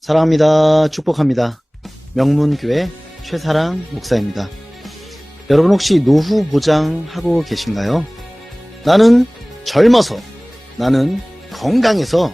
사랑합니다. 축복합니다. 명문교회 최사랑 목사입니다. 여러분 혹시 노후 보장하고 계신가요? 나는 젊어서, 나는 건강해서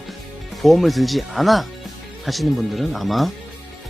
보험을 들지 않아 하시는 분들은 아마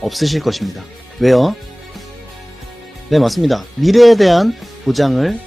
없으실 것입니다. 왜요? 네, 맞습니다. 미래에 대한 보장을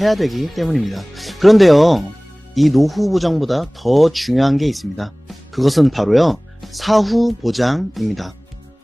해야 되기 때문입니다. 그런데요, 이 노후 보장보다 더 중요한 게 있습니다. 그것은 바로요, 사후 보장입니다.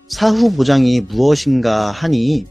사후 보장이 무엇인가 하니,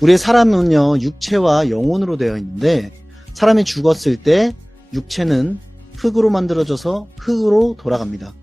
우리의 사람은요, 육체와 영혼으로 되어 있는데, 사람이 죽었을 때 육체는 흙으로 만들어져서 흙으로 돌아갑니다.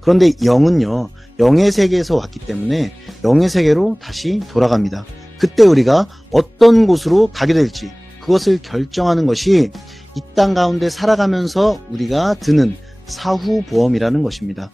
그런데 영은요, 영의 세계에서 왔기 때문에 영의 세계로 다시 돌아갑니다. 그때 우리가 어떤 곳으로 가게 될지 그것을 결정하는 것이 이 땅 가운데 살아가면서 우리가 드는 사후 보험이라는 것입니다.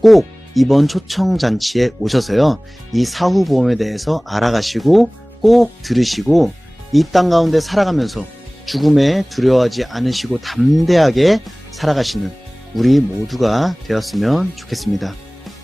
꼭 이번 초청 잔치에 오셔서요, 이 사후 보험에 대해서 알아가시고 꼭 들으시고 이 땅 가운데 살아가면서 죽음에 두려워하지 않으시고 담대하게 살아가시는 우리 모두가 되었으면 좋겠습니다.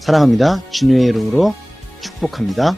사랑합니다. 주님의 이름으로 축복합니다.